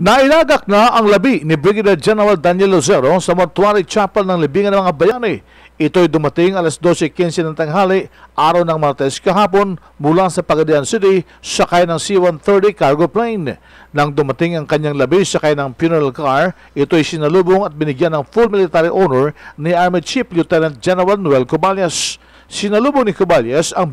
Nailagak na ang labi ni Brigadier General Daniel Lucero sa Mortuary Chapel ng Libingan ng mga Bayani. Ito'y dumating alas 12.15 ng tanghali, araw ng Martes kahapon mula sa Pagadian City sakay ng C-130 cargo plane. Nang dumating ang kanyang labi sakay ng funeral car, ito'y sinalubong at binigyan ng full military honor ni Army Chief Lieutenant General Noel Cobalias. Sinalubong ni Cobalias ang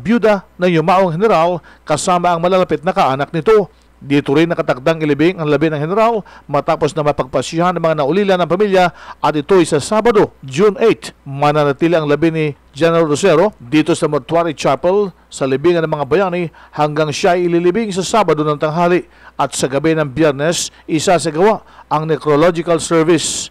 byuda ng yumaong general kasama ang malalapit na kaanak nito. Dito rin nakatakdang ilibing ang labi ng general matapos na mapagpasyahan ng mga naulila ng pamilya at ito'y sa Sabado, June 8. Mananatili ang labi ni General Rosero dito sa Mortuary Chapel sa libingan ng mga bayani hanggang siya ay ililibing sa Sabado ng tanghali at sa gabi ng Biyernes isasagawa ang necrological service.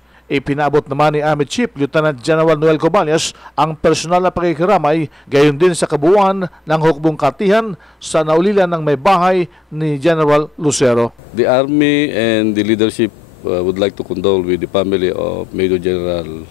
Ipinabot naman ni Army Chief Lieutenant General Noel Cobalias ang personal na pakikiramay gayon din sa kabuuan ng hukbong katihan sa naulilan ng may bahay ni General Lucero. The Army and the leadership uh, would like to condole with the family of Major General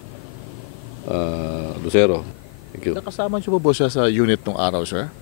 uh, Lucero. Thank you. Nakasama niyo po ba siya sa unit nung araw, sir?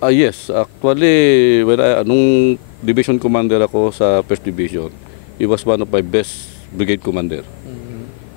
Ah yes, actually, when I, nung division commander ako sa 1st Division, he was one of my best brigade commander.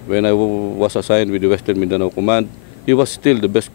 When I was assigned with the Western Mindanao Command, he was still the best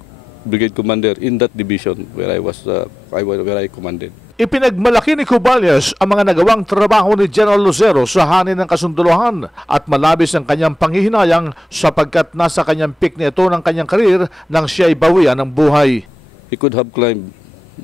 brigade commander in that division where I was uh, I, where I commanded. Ipinagmalaki ni Cobalias ang mga nagawang trabaho ni General Lucero sa hanin ng kasunduluhan at malabis ang kanyang panghihinayang sapagkat nasa kanyang peak nito ng kanyang karir nang siya ay bawian ng buhay. He could have climbed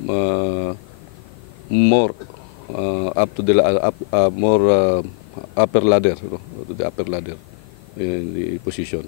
uh, more uh, up to the up, uh, more uh, upper ladder, you know, to the upper ladder in the position.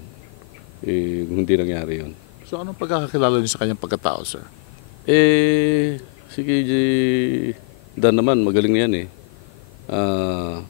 Eh, hindi nangyari yun. So anong pagkakakilala niyo sa kanyang pagkatao, sir? Eh, si KJ Dan naman, magaling yan eh. Ah,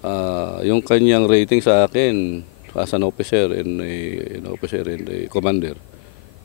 ah, yung kanyang rating sa akin as an officer and a, an officer and a commander,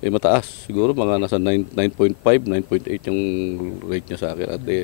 eh mataas. Siguro mga nasa 9 9.5, 9.8 yung rate niya sa akin at a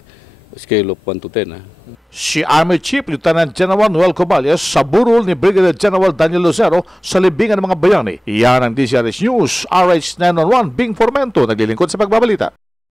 scale of 1 to 10. ah. Si Army Chief Lieutenant General Noel Cobalias sa burol ni Brigadier General Daniel Lucero sa libingan ng mga bayani. Yan ang DCRS News, RH911, Bing Formento, naglilingkod sa pagbabalita.